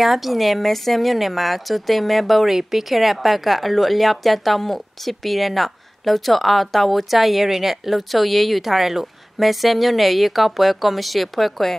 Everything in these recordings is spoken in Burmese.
ရပြည်နယ်မဲဆဲမြို့နယ်မှာကျိုသိမ်းမဲဘုတ်တွေပြီးခဲ့တဲ့ပတ်ကအလွတ်အလျောက်ပြတ်တောက်မှုဖြစ်ပြီးတဲ့နောက်လှုပ်ချုပ်အောင်တာဝကြရဲတွေနဲ့လှုပ်ချုပ်ရေးယူထားတယ်လို့မဲဆဲမြို့နယ်ရေကောက်ပွဲကော်မရှင်ဖွဲ့ခွဲ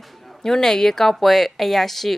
မြို့နယ်ရေကောက်ပွဲအရာရှိ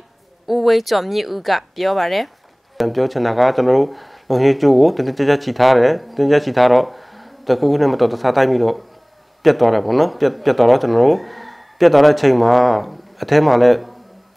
ဦးဝေးကျော်မြင့်ဦးကပြောပါတယ်။ပြန်ပြောချင်တာကကျွန်တော်တို့လုံရေးကျိုးကိုတင်းတင်းကြပ်ကြပ်ချီထားတယ်တင်းကြပ်ချီထားတော့တခုခုနဲ့မတော်တဆတိုင်းပြီးတော့ပြတ်သွားတယ်ပေါ့နော်ပြတ်ပြတ်သွားတော့ကျွန်တော်တို့ပြတ်သွားတဲ့အချိန်မှာအထဲမှာလည်း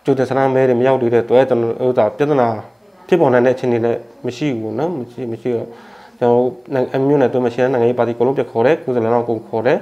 ကျိုးတဲ့ဆန္ဒမဲတွေမရောက်သေးတဲ့အတွက်ကျွန်တော်ဥစ္စာပြဿနာဖြစ်ပေါ်နိုင်တဲ့အခြေအနေလည်းမရှိဘူးနော်မရှိမရှိတော့ကျွန်တော်အမျိုးနဲ့တို့မရှိတဲ့နိုင်ငံရေးပါတီအကုန်လုံးပြခေါ်တယ်ကိုယ်စားလှယ်တော်ကိုခေါ်တယ်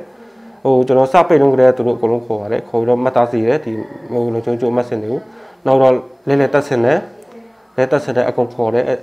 ဟိုကျွန်တော်စပိတ်လုံးကလေးသူတို့အကုန်လုံးခေါ်ပါတယ်ခေါ်ပြီးတော့မှတ်သားစီတယ်ဒီဟိုလုံချုံချုံမှတ်စင်တွေကိုနောက်တော့လဲလဲတက်စင်တယ်လဲတက်စင်တဲ့အကုန်ခေါ်တယ်အဲ့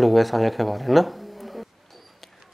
လိုပဲဆောင်ရွက်ခဲ့ပါတယ်နော်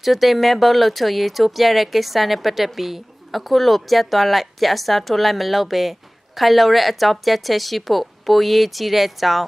ကျူတေမဲဘောလှချုံရေးချိုးပြတဲ့ကိစ္စနဲ့ပတ်သက်ပြီးအခုလိုပြတ်သွားလိုက်ပြအစားထိုးလိုက်မလုပ်ပဲ ခိုင်လုံတဲ့အကြောင်းပြတ်ချက်ရှိဖို့ပိုရေးကြီးတဲ့အကြောင်း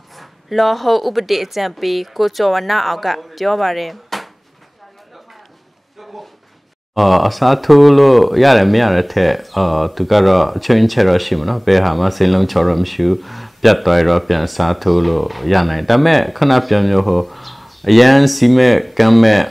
လော်ဟုတ်ဥပဒေအကြံပေးကိုကျော်ဝနအောင်ကပြောပါတယ်အာအစားထိုးလို့ရတယ်မရတဲ့ထက်အာသူကတော့အချင်းချက်တော့ရှိမှာနော်ဘယ်ဟာမှစိန်လုံးချော်တော့မရှိဘူးပြတ်သွားတော့ပြန်စားထိုးလို့ရနိုင်ဒါပေမဲ့ခဏပြန်မျိုးဟိုအရန်စီမဲ့ကမ်းမဲ့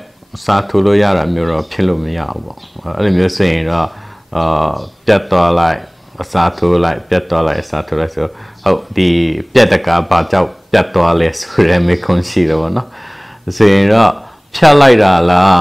စားထိုးလို့ရတာမျိုးတော့ဖြစ်လို့မရဘူးပေါ့အဲ့လိုမျိုးဆိုရင်တော့အာပြတ်သွားလိုက် အစားထိုးလိုက်ပြတ်သွားလိုက်အစားထိုးလိုက်ဆိုဟုတ်ဒီပြတ်တကာဘာကြောက်ပြတ်သွားလဲဆိုရဲမေခွန်ရှိတယ်ပေါ့နော်ဆိုရင်တော့ဖြတ်လိုက်တာလား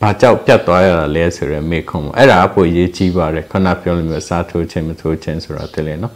ဘာကြောက်ပြတ်သွားရတာလဲဆိုရဲမေခွန်အဲ့ဒါအဖို့ရေးကြည့်ပါတယ်ခဏပြောလို့မျိုးအစားထိုးခြင်းမထိုးခြင်းဆိုတာတည်းလေနော်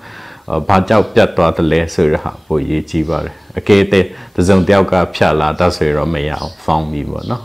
ဘာကြောက်ပြတ်သွားတယ်လဲဆိုရဟာပိုရေးကြည့်ပါတယ်အကယ်တဲ့တစုံတယောက်ကဖြတ်လာတတ်ဆိုရတော့မရအောင်ဖောင်းပြီးပေါ့နော်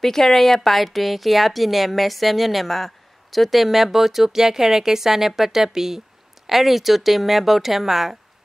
ပြီးခဲ့တဲ့ရက်ပိုင်းတွင်ခရပြည်နယ်မဲဆဲမြို့နယ်မှာ ကျိုတင်မဲဘုတ်ကျိုပြတ်ခဲ့တဲ့ကိစ္စနဲ့ပတ်သက်ပြီးအဲ့ဒီကျိုတင်မဲဘုတ်ထဲမှာ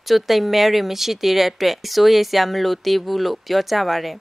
ကျိုတင်မဲတွေမရှိသေးတဲ့အတွက်စိုးရိမ်စရာမလိုသေးဘူးလို့ပြောကြပါတယ်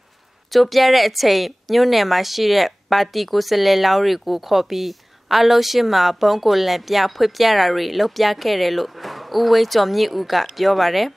ကျိုပြတ်တဲ့အချိန်မြို့နယ်မှာရှိတဲ့ပါတီကိုယ်စားလှယ်လောင်းတွေကိုခေါ်ပြီးအလုံးရှိမှာဘုံကိုလန်ပြဖွေပြတာတွေလုပ်ပြခဲ့တယ်လို့ဦးဝေးကျော်မြင့်ဦးကပြောပါတယ်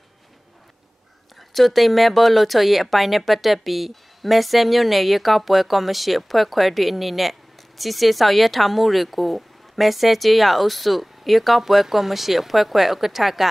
ကျိုသိမ်မဲဘောလို့ချုပ်ရဲ့အပိုင်းနဲ့ပတ်သက်ပြီးမဲဆဲမြို့နယ်ရွေးကောက်ပွဲကော်မရှင်အဖွဲ့ခွဲတွေအနေနဲ့ စီစီဆောင်ရွက်ထားမှုတွေကိုမဲဆဲကျေးရွာအုပ်စုရွေးကောက်ပွဲကော်မရှင်အဖွဲ့ခွဲဥက္ကဋ္ဌက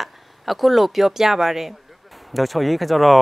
အခုလိုပြောပြပါတယ်။တော့ချုပ်ရေးခကြတော့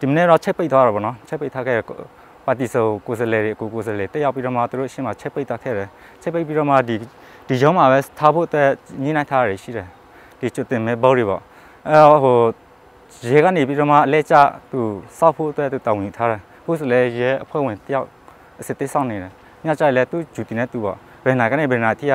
ဒီမနေ့တော့ချက်ပိတ်သွားတာပေါ့နော်ချက်ပိတ်ထားခဲ့ပါတီဆိုကိုယ်စားလှယ်တွေကိုကိုယ်စားလှယ်တက်ရောက်ပြီးတော့မှသူတို့ရှင်းမှာချက်ပိတ်ထားခဲ့တယ်ချက်ပိတ်ပြီးတော့မှဒီဒီရုံးမှာပဲထားဖို့အတွက်ညှိနှိုင်းထားရရှိတယ်ဒီကျွတ်တင်မဲ့ဘောတွေပေါ့အဲဟိုရေကနေပြီးတော့မှအလဲကျသူစောက်ဖို့အတွက်သူတောင်းဝင်ထားတယ်ကိုယ်စားလှယ်ရဲအဖွဲ့ဝင်တယောက်အစစ်သေးဆောင်နေတယ် ညကြလဲသူဂျူတီနဲ့သူပေါ့ဘယ်နာကနေဘယ်နာတိရ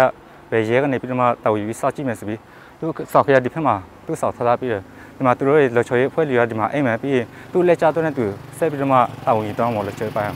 ဘယ်ရဲကနေပြီးတော့မှတောင်းယူစောက်ကြည့်မယ်ဆိုပြီးသူစောက်ခရဒီဖက်မှာသူစောက်ထားထားပြီးတယ်ဒီမှာသူတို့ရဲ့လော်ချော်ရေးအဖွဲ့တွေကဒီမှာအိမ်မယ်ပြီးရင်သူ့လက်ချတော့နဲ့သူဆက်ပြီးတော့မှတာဝန်ယူတောင်းမော်လော်ချော်ပိုင်း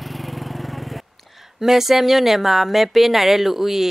မဲဆဲမြို့နယ်မှာမဲပေးနိုင်တဲ့လူဦးရေ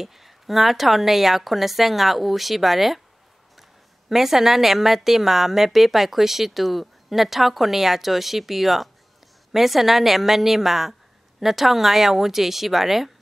9285ဦးရှိပါတယ်။မဲဆန္ဒနယ်အမှတ်1မှာမဲပေးပိုက်ခွင့်ရှိသူ2900ကျော်ရှိပြီးတော့မဲဆန္ဒနယ်အမှတ်2မှာ 2500ဝန်းကျင်ရှိပါတယ်။